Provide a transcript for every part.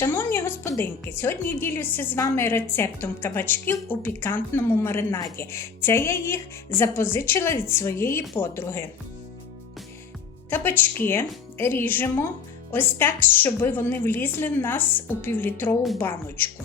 Шановні господинки, сьогодні ділюся з вами рецептом кабачків у пікантному маринаді. Це я їх запозичила від своєї подруги. Кабачки ріжемо ось так, щоб вони влізли в нас у півлітрову баночку.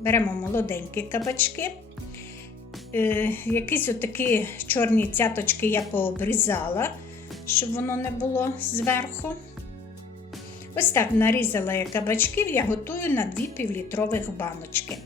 Беремо молоденькі кабачки. Е, якісь отакі чорні цяточки я пообрізала, щоб воно не було зверху. Ось так нарізала я кабачків, я готую на 2 півлітрових баночки.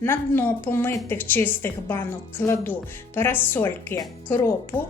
На дно помитих чистих банок кладу парасольки кропу,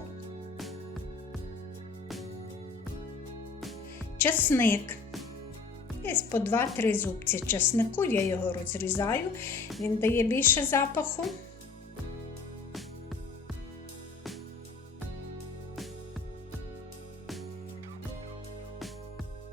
часник. Десь по 2-3 зубці часнику, я його розрізаю, він дає більше запаху.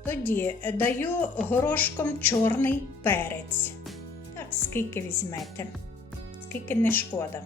Тоді даю горошком чорний перець. Так, скільки візьмете, скільки не шкода.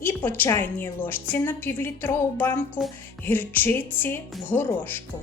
І по чайній ложці на півлітрову банку гірчиці в горошку,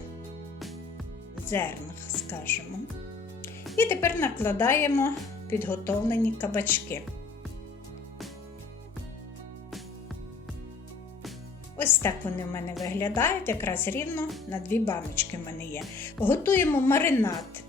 зернах, скажімо. І тепер накладаємо підготовлені кабачки. Ось так вони в мене виглядають, якраз рівно на дві баночки в мене є. Готуємо маринад.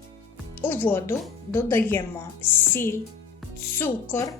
У воду додаємо сіль, цукор,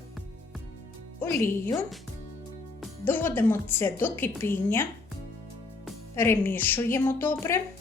олію, доводимо це до кипіння, перемішуємо добре.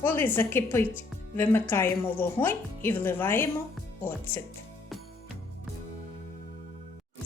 Коли закипить, вимикаємо вогонь і вливаємо оцет.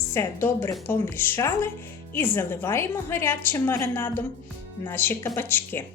Все добре помішали і заливаємо гарячим маринадом наші кабачки.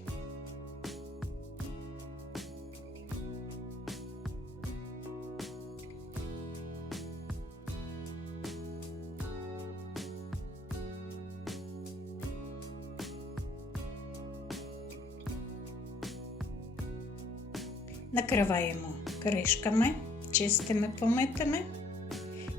Накриваємо кришками чистими помитими.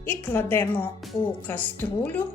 І кладемо у каструлю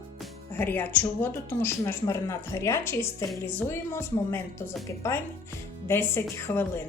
гарячу воду, тому що наш маринад гарячий, стерилізуємо з моменту закипання 10 хвилин.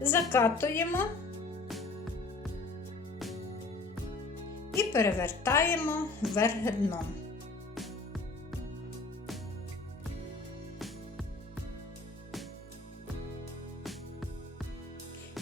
Закатуємо і перевертаємо вверх дном.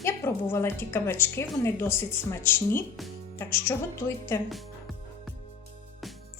Я пробувала ті кабачки, вони досить смачні. Так що готуйте.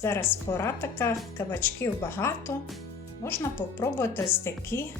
Зараз пора така, кабачків багато. Можна попробувати ось такі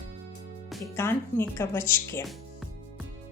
пікантні кабачки.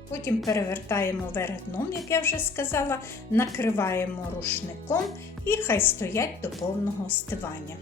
Потім перевертаємо вверх дном, як я вже сказала, накриваємо рушником і хай стоять до повного остивання.